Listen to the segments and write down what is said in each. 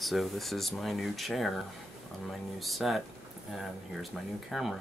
So this is my new chair on my new set, and here's my new camera.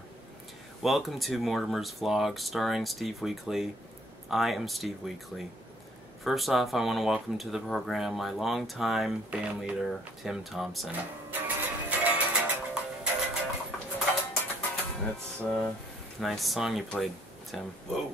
Welcome to Mortimer's Vlog, starring Steve Wikli. I am Steve Wikli. First off, I want to welcome to the program my longtime band leader, Tim Thompson. That's uh, a nice song you played, Tim. Whoa.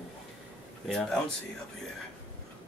It's Yeah. bouncy up here.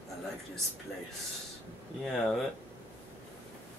I like this place. Yeah, that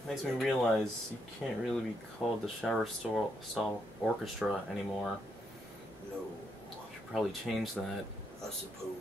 makes me realize you can't really be called the Shower Stall, Stall Orchestra anymore. No, You should probably change that. I suppose.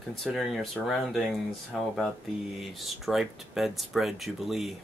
Considering your surroundings, how about the Striped Bedspread Jubilee?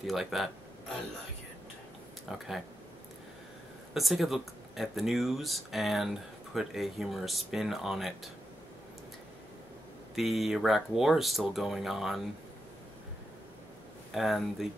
Do you like that? I like it. Okay. Let's take a look at the news and put a humorous spin on it. The Iraq War is still going on, and the.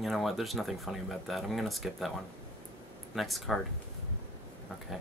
You know what? There's nothing funny about that. I'm gonna skip that one. Next card. Okay.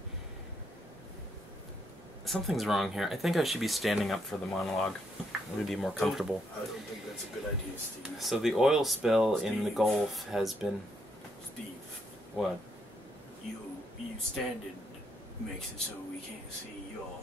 Something's wrong here. I think I should be standing up for the monologue. It would be more comfortable. I don't think that's a good idea, Steve. So the oil spill in the Gulf has been. Steve, What? you you standing makes it so we can't see your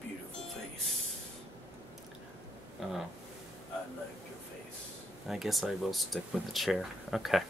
beautiful face. Oh. I like. I guess I will stick with the chair. Okay.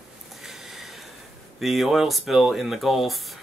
The oil spill in the Gulf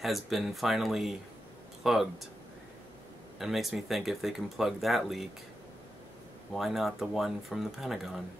has been finally plugged. And makes me think if they can plug that leak, why not the one from the Pentagon?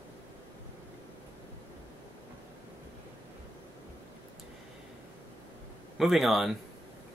Moving on.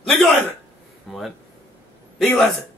Legalize it! What? Legalize it!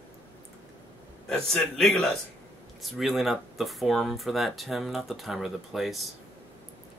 That's it, legalize it. It's really not the form for that, Tim, not the time or the place.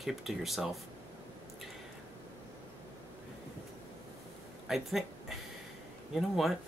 Keep it to yourself. I think. You know what?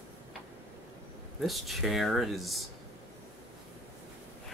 This chair is.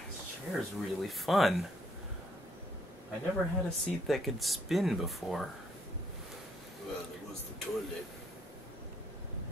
This chair is really fun. I never had a seat that could spin before. Well, it was the toilet,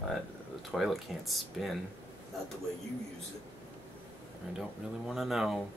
Uh, the toilet can't spin. not the way you use it. I don't really want to know.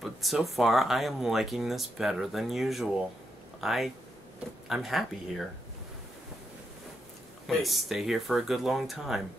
But so far, I am liking this better than usual. I, I'm happy here. I'm Hey. stay here for a good long time.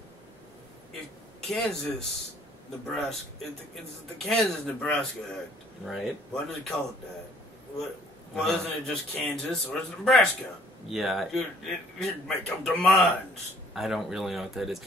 If Kansas, Nebraska, it, it's the Kansas Nebraska Act. Right? Why do they call it that? What? Why Uh-huh. isn't it just Kansas or is it Nebraska? Yeah, It, it, it make up their minds. I don't really know what that is.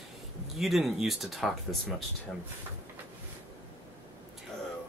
You didn't used to talk this much, Tim. Oh.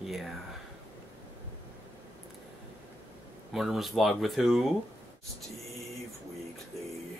Yeah. Mortimer's vlog with who? Steve Wikli.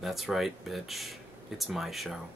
That's right, bitch. It's my show.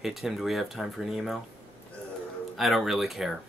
Hey Tim, do we have time for an email? Uh, I don't really care.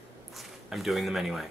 I'm doing them anyway.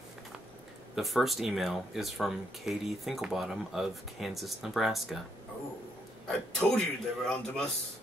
The first email is from Katie Thinklebottom of Kansas, Nebraska. oh. I told you they were onto us.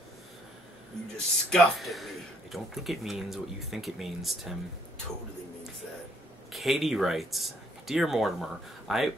You just scoffed at me. I don't think it means what you think it means, Tim. Totally means that. Katie writes, Dear Mortimer, I.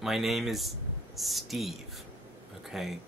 My name is Steve. Okay?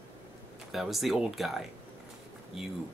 That was the old guy. You.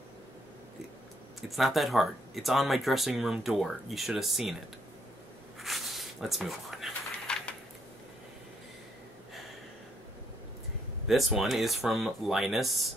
It's not that hard. It's on my dressing room door. You should have seen it. Let's move on. This one is from Linus.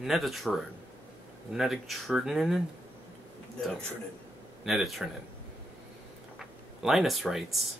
Netatron? Never Trinan. Linus writes,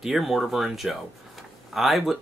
Dear Mortimer and Joe, I would.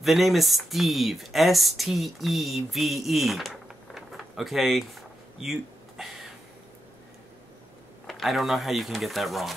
The name is Steve. S T E V E. Okay, you. I don't know how you can get that wrong.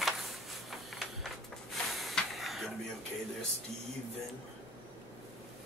You gonna be okay there, Steven?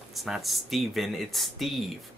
It's not Steven, it's Steve.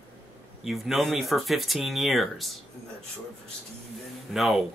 You've known me for 15 years. Isn't that short for Steven? No,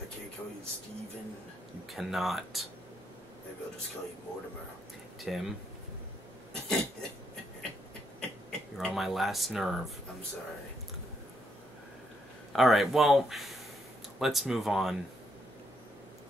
I can't call you Steven. you cannot. Maybe I'll just call you Mortimer. Tim. You're on my last nerve. I'm sorry. Alright, well, let's move on.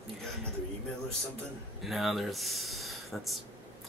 You got another email or something? No, there's. That's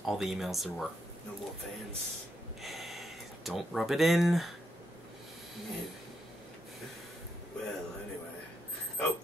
all the emails there were. No more fans. Don't rub it in. Well, anyway. Oh.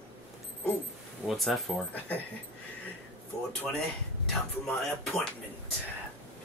Ooh. What's that for? 420. Time for my appointment.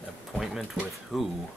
Appointment with who?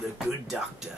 The good doctor.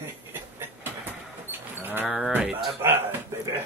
Alright. Bye bye, baby.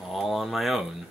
All on my own.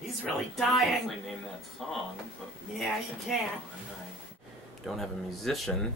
He's really dying. I name that song, but Yeah, you can. I don't have a musician.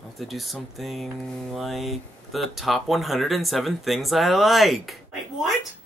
I'll have to do something like the top 107 things I like. Wait, what?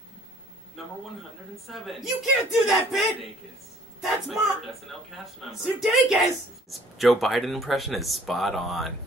Number 107. You can't do that bit. That's my SNL cast member. Sudeikis. Joe Biden impression is spot on.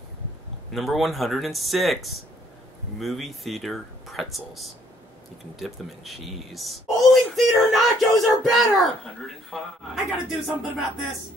Number 106. Movie theater pretzels. You can dip them in cheese. Bowling theater nachos are better. 105. I gotta do something about this.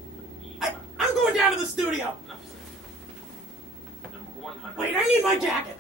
I, I'm going down to the studio. Number 100. Wait, I need my jacket.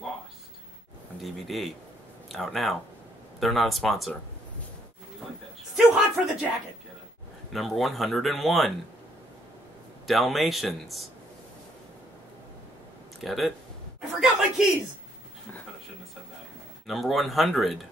Lost. On DVD. Out now. They're not a sponsor. It's too hot for the jacket. Number 101. Dalmatians. Get it? I forgot my keys. Number 100.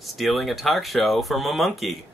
Stealing a talk show from a monkey.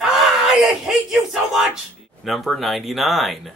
Ah, I hate you so much. Number 99.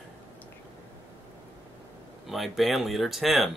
My band leader Tim.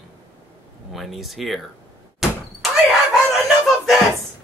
When he's here. I have had enough of this.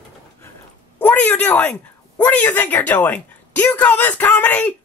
What are you doing? What do you think you're doing? Do you call this comedy?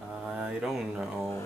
I don't know.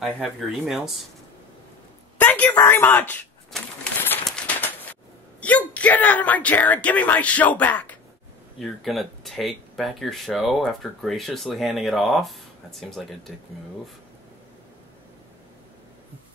I have your emails. Thank you very much. You get out of my chair and give me my show back. You're gonna take back your show after graciously handing it off? That seems like a dick move.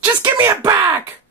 Just give me it back.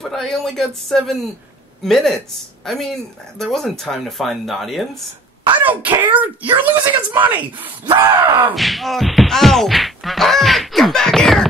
But I only got seven minutes. I mean, there wasn't time to find an audience. I don't care. You're losing its money. Rawr! Uh, ow! Ah, come back here.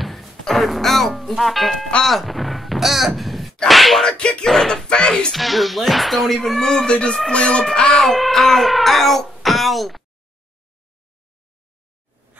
Ow! Ah! Ah! I want to kick you in the face. Your legs don't even move, they just flail up. Ow! Ow! Ow!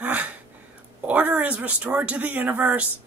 Ow! Order is restored to the universe.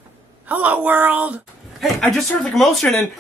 Hello, world. Hey, I just heard the commotion and.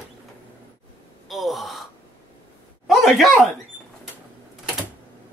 Oh my god!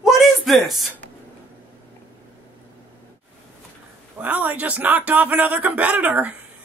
What is this? Well, I just knocked off another competitor.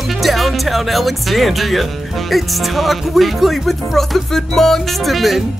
From downtown Alexandria, it's Talk Weekly with Rutherford Monsterman.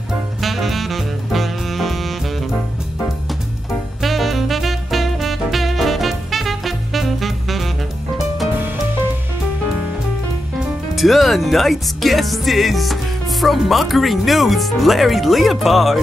Tonight's guest is from Mockery News, Larry Leopard.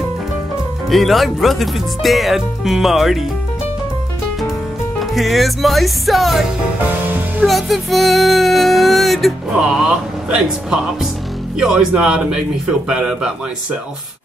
And I'm Rutherford's dad, Marty. Here's my son, Rutherford! Aw, thanks, Pops. You always know how to make me feel better about myself.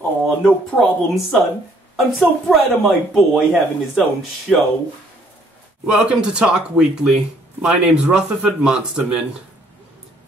Aw, no problem, son. I'm so proud of my boy having his own show. Welcome to Talk Weekly. My name's Rutherford Monsterman.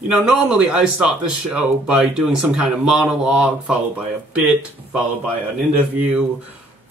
You know, normally I start this show by doing some kind of monologue, followed by a bit, followed by an interview.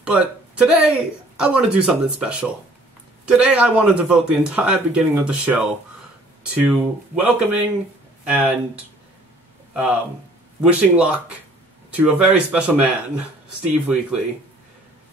But today, I want to do something special. Today, I want to devote the entire beginning of the show to welcoming and um, wishing luck to a very special man, Steve Wikli.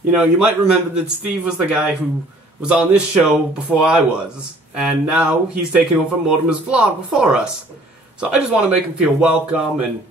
You know, you might remember that Steve was the guy who was on this show before I was, and now he's taking over Mortimer's vlog before us. So I just want to make him feel welcome and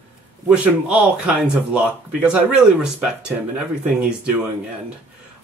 wish him all kinds of luck because I really respect him and everything he's doing, and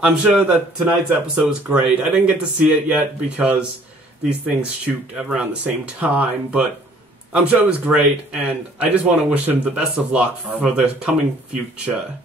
I'm sure that tonight's episode is great. I didn't get to see it yet because these things shoot around the same time, but I'm sure it was great, and I just want to wish him the best of luck for the coming future.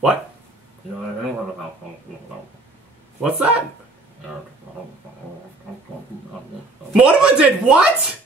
What? What's that? Mortimer did what?